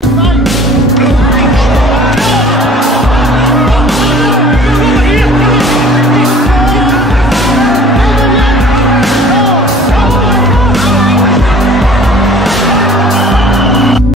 Right.